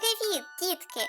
Привіт, дітки!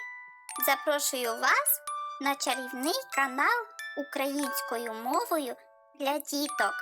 Запрошую вас на чарівний канал українською мовою для діток.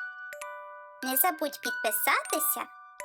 Не забудь підписатися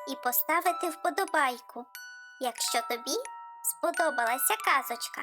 і поставити вподобайку, якщо тобі сподобалася казочка.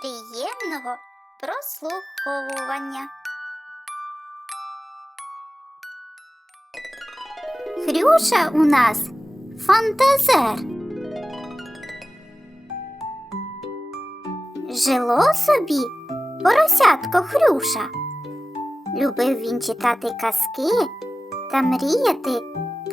Приємного прослуховування. Хрюша у нас фантазер. Жило собі поросятко Хрюша. Любив він читати казки та мріяти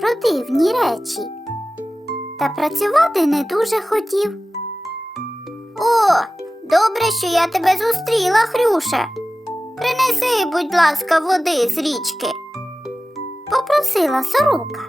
про дивні речі. Та працювати не дуже хотів. О, добре, що я тебе зустріла, Хрюша. Принеси, будь ласка, води з річки. Попросила сорока.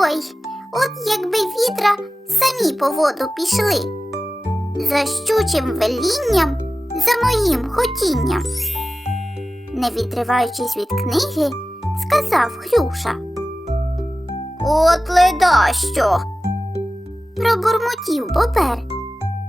Ой, от якби вітра самі по воду пішли за щучим велінням, за моїм хотінням. Не відриваючись від книги, сказав Хрюша. От леда що. Пробурмотів бобер,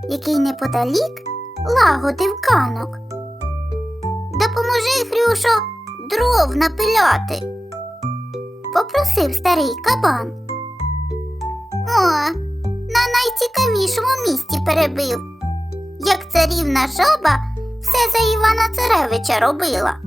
який неподалік лагодив канок. Допоможи, Хрюшо, дров напиляти. Попросив старий кабан. О, найцікавішому місці перебив. Як царівна жаба все за Івана Царевича робила.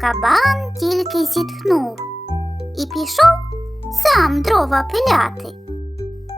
Кабан тільки зітхнув і пішов сам дрова пиляти.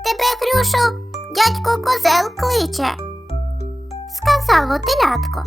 Тебе, Хрюшо, дядько козел кличе, сказало телятко.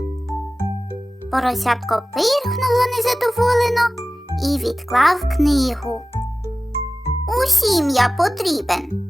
Поросятко пирхнуло незадоволено і відклав книгу. Усім я потрібен.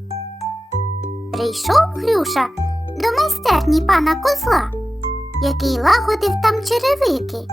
Прийшов Хрюша до майстерні пана козла, який лагодив там черевики.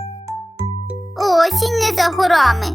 Осінь не за горами,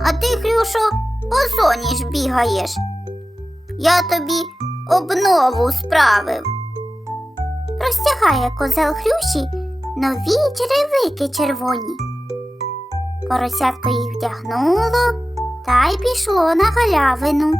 а ти, Хрюшо, по зоні ж бігаєш. Я тобі обнову справив. Простягає козел Хрюші нові черевики червоні. Поросятко їх вдягнуло та й пішло на галявину.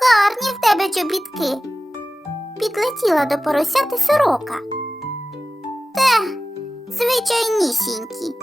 Гарні в тебе чобітки. Підлетіла до поросяти сорока. Те, звичайнісінькі.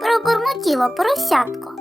Пробурмотіло поросятко.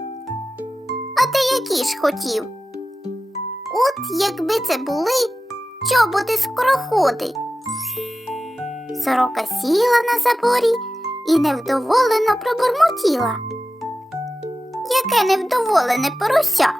А ти які ж хотів? От якби це були чоботи скороходи. Сорока сіла на заборі і невдоволено пробурмотіла. Яке невдоволене порося.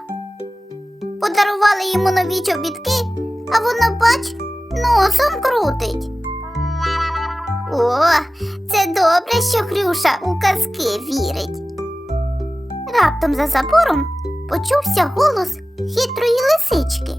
Подарували йому нові чобітки, а воно, бач, носом крутить. О, це добре, що Хрюша у казки вірить. Раптом за забором почувся голос хитрої лисички.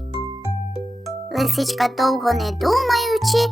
Лисичка, довго не думаючи,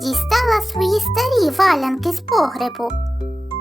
дістала свої старі валянки з погребу,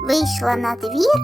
вийшла на двір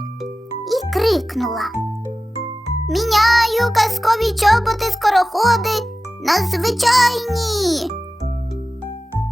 і крикнула. Міняю казкові чоботи скороходи на звичайні.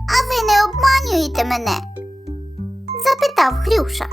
А ви не обманюєте мене? запитав Хрюша.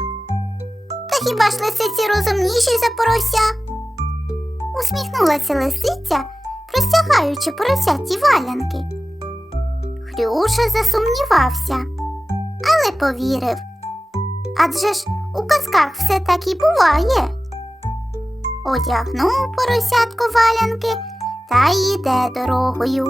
Та хіба ж лисиці розумніші за порося? Усміхнулася лисиця, простягаючи поросяті валянки. Хрюша засумнівався, але повірив. Адже ж у казках все так і буває. Одягнув поросятко валянки та йде дорогою.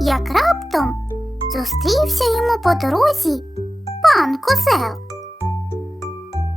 Як раптом зустрівся йому по дорозі пан козел.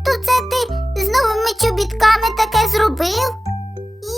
То це ти з новими чобітками таке зробив?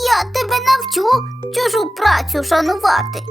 Я тебе навчу чужу працю шанувати.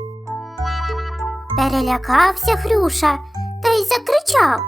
Перелякався Хрюша та й закричав.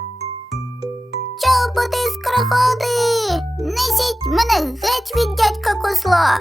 Чоботи скороходи, несіть мене геть від дядька козла.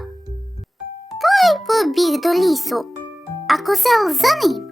Та й побіг до лісу, а козел за ним.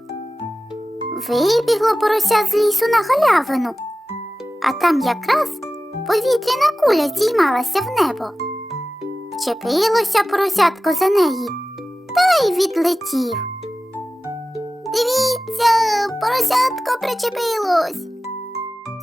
Вибігло порося з лісу на галявину, а там якраз повітряна куля здіймалася в небо. Вчепилося поросятко за неї та й відлетів. Дивіться, поросятко причепилось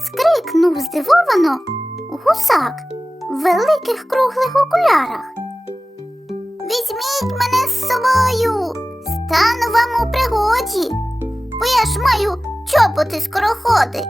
скрикнув здивовано гусак в великих круглих окулярах. Візьміть мене з собою, Та на вам у пригоді, бо я ж маю чоботи скороходи.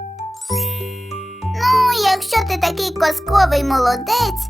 Ну, якщо ти такий казковий молодець,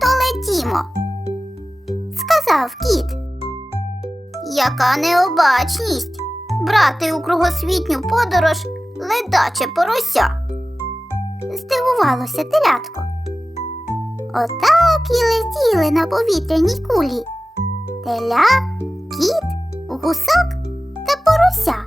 то летімо, сказав кіт. Яка необачність брати у кругосвітню подорож ледаче порося. Здивувалося телятко. Отак і летіли на повітряній кулі. Теля, кіт, гусак та порося.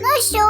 Ну що,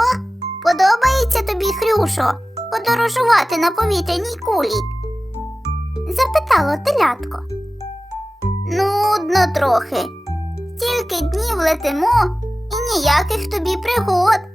подобається тобі, Хрюшо, подорожувати на повітряній кулі? запитало телятко. Нудно трохи. Стільки днів летимо і ніяких тобі пригод.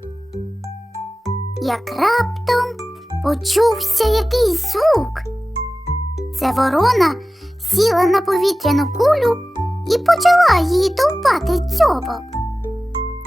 Як раптом почувся якийсь звук. Це ворона сіла на повітряну кулю і почала її товпати дзьобом.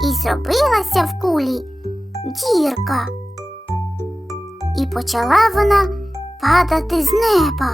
І зробилася в кулі дірка. І почала вона падати з неба.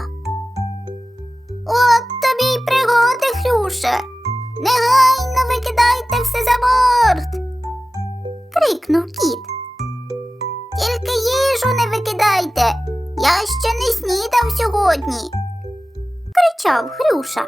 От тобі й пригоди, Хрюше. Негайно викидайте все за борт. крикнув кіт. Тільки їжу не викидайте. Я ще не снідав сьогодні. кричав Хрюша.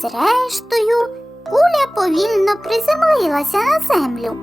Зрештою, куля повільно приземлилася на землю.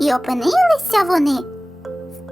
І опинилися вони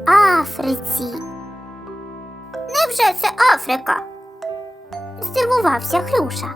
в Африці. Невже це Африка? здивувався Хрюша.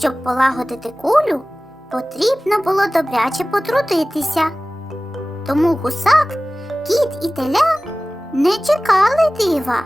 Щоб полагодити кулю, потрібно було добряче потрудитися. Тому гусак, кіт і теля не чекали дива.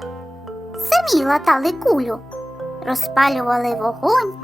Самі латали кулю, розпалювали вогонь,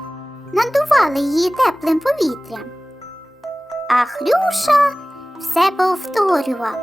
надували її теплим повітрям. А Хрюша все повторював.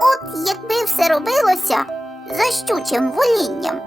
От якби все робилося за щучим волінням.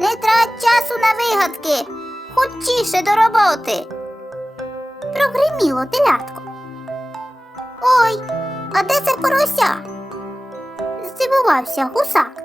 Не трать часу на вигадки, хочіше до роботи. Прогриміло телятко. А де це порося? здивувався гусак.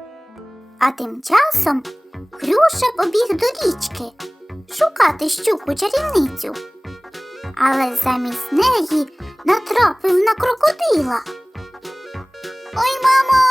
А тим часом Хрюша побіг до річки шукати щуку чарівницю. Але замість неї натрапив на крокодила. Ой, мамо,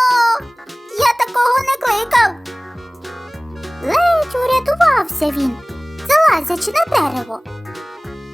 я такого не кликав. Ледь урятувався він, залазячи на дерево.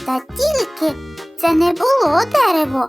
Та тільки це не було дерево,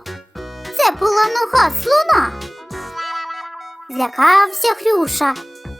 це була нога слона. Злякався Хрюша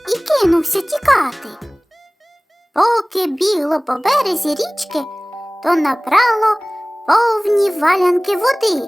і кинувся тікати. Поки бігло по березі річки, то набрало повні валянки води.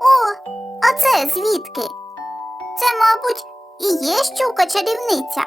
О, а це звідки? Це, мабуть, і є щука чарівниця,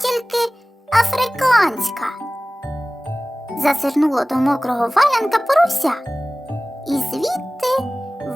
тільки африканська. Зазирнуло до мокрого валянка порося, і звідти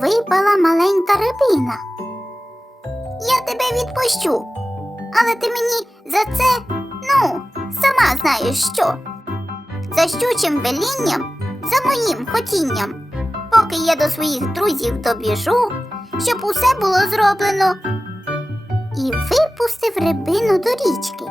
випала маленька рибина. Я тебе відпущу, але ти мені за це, ну, сама знаєш що. За щучим велінням, за моїм хотінням, поки я до своїх друзів добіжу, щоб усе було зроблено. І випустив рибину до річки.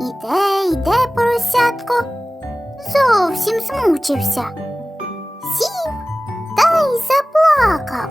Іде, йде поросятко, зовсім змучився. Сів й заплакав.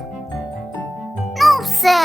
Ну, все,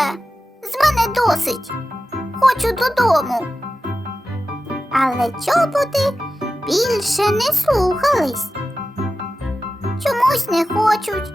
з мене досить. Хочу додому. Але чоботи більше не слухались. Чомусь не хочуть.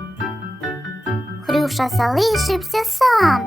Хрюша залишився сам.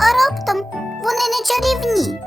А раптом вони не чарівні.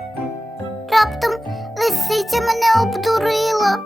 Раптом лисиця мене обдурила.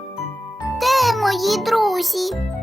Де мої друзі?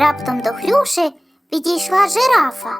Раптом до Хрюши підійшла жирафа.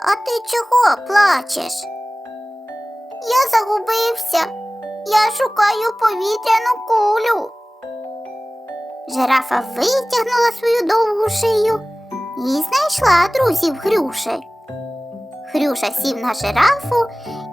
А ти чого плачеш? Я загубився. Я шукаю повітряну кулю. Жирафа витягнула свою довгу шию і знайшла друзів Хрюши. Хрюша сів на жирафу,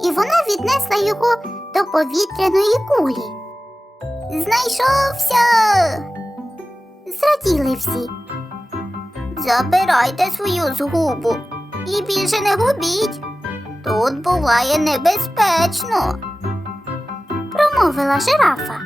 і вона віднесла його до повітряної кулі. Знайшовся. Зраділи всі. Забирайте свою згубу і більше не губіть. Тут буває небезпечно. промовила жирафа.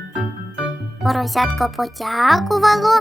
Поросятко подякувало,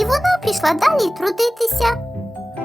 і вона пішла далі трудитися,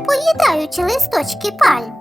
поїдаючи листочки пальм.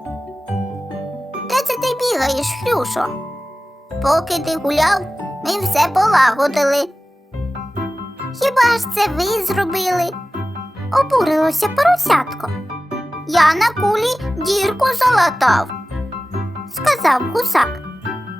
Де це ти бігаєш, Хрюшо? Поки ти гуляв, ми все полагодили. Хіба ж це ви зробили? Обурилося поросятко. Я на кулі дірку залатав, сказав гусак.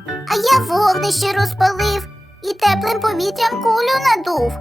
А я вогнище розпалив і теплим повітрям кулю надув,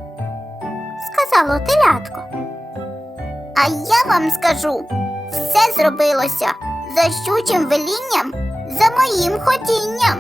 сказало телятко. А я вам скажу, все зробилося за щучим велінням, за моїм хотінням.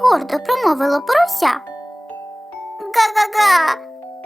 Гордо промовило порося. Га-га-га,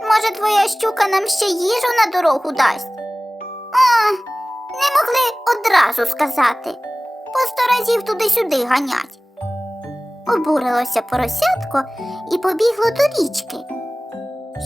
може, твоя щука нам ще їжу на дорогу дасть? А, не могли одразу сказати. По сто разів туди-сюди ганять. Обурилося поросятко і побігло до річки.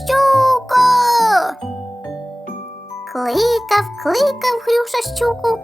Щуко. Кликав, кликав Хрюша щуку,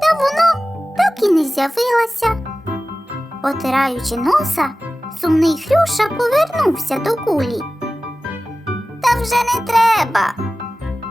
та вона так і не з'явилася. Потираючи носа, сумний Хрюша повернувся до кулі. Та вже не треба,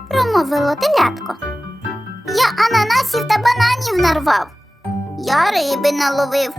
промовило телятко. Я ананасів та бананів нарвав. Я риби наловив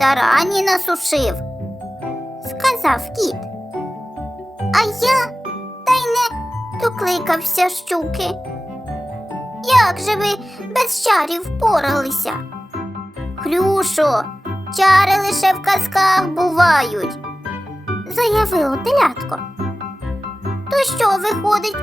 та рані насушив, сказав кіт. А я та й не докликався щуки. Як же ви без чарів впоралися? Хрюшо, чари лише в казках бувають, заявило телятко. То що виходить,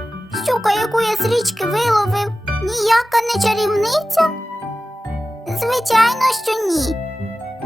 щука, яку я з річки виловив, ніяка не чарівниця? Звичайно, що ні.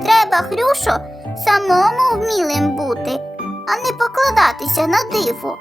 Треба, Хрюшо, самому вмілим бути, а не покладатися на диво.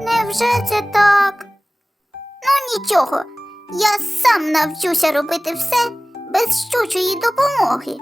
Невже це так? Ну нічого, я сам навчуся робити все без щучої допомоги.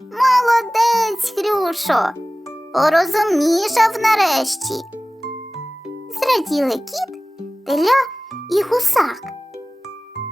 Молодець, Хрюшо, порозумнішав нарешті. Зраділи кіт, теля і гусак.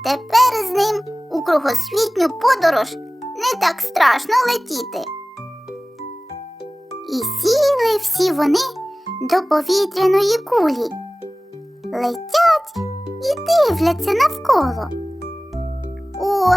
Тепер з ним у кругосвітню подорож не так страшно летіти. І сіли всі вони до повітряної кулі. Летять і дивляться навколо. О,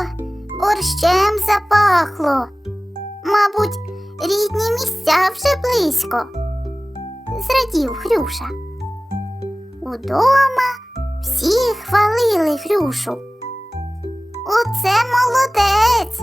борщем запахло. Мабуть, рідні місця вже близько. Зрадів Хрюша. Удома всі хвалили Хрюшу. Оце молодець.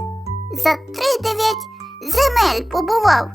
За три дев'ять земель побував,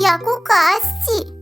як у казці.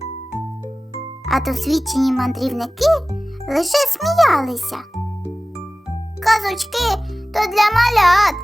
А досвідчені мандрівники лише сміялися. Казочки то для малят.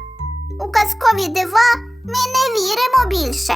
У казкові дива ми не віримо більше.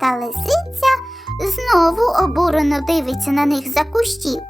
Та лисиця знову обурено дивиться на них за кущів.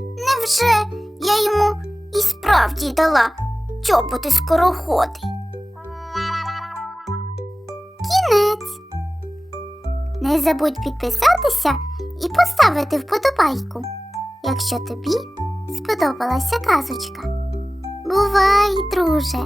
Невже я йому і справді дала чоботи скороходи? Кінець. Не забудь підписатися і поставити вподобайку, якщо тобі сподобалася казочка. Бувай, друже!